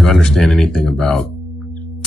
you understand anything about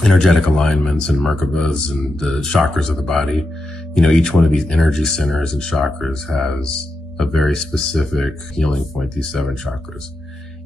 energetic alignments and Merkabas and the chakras of the body, you know, each one of these energy centers and chakras has a very specific healing point, these seven chakras.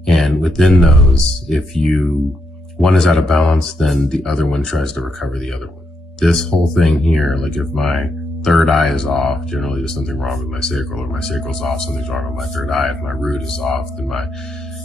And within those, if you, one is out of balance, then the other one tries to recover the other one. This whole thing here, like if my third eye is off, generally there's something wrong with my sacral or my sacral's off, something's wrong with my third eye. If my root is off, then my,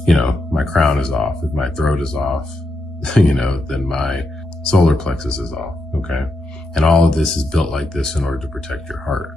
you know, my crown is off. If my throat is off, you know, then my solar plexus is off. Okay. And all of this is built like this in order to protect your heart.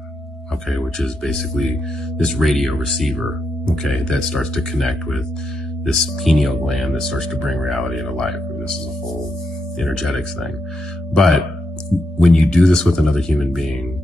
Okay. Which is basically this radio receiver. Okay. That starts to connect with this pineal gland that starts to bring reality into life. And this is a whole energetics thing. But when you do this with another human being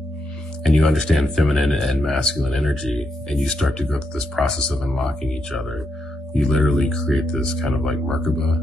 and you understand feminine and masculine energy and you start to go through this process of unlocking each other, you literally create this kind of like Merkaba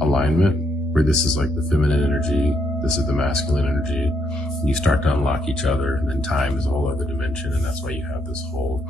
alignment where this is like the feminine energy, this is the masculine energy, and you start to unlock each other, and then time is a whole other dimension, and that's why you have this whole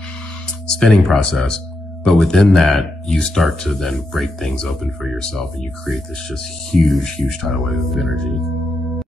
spinning process. But within that, you start to then break things open for yourself, and you create this just huge, huge tidal wave of energy.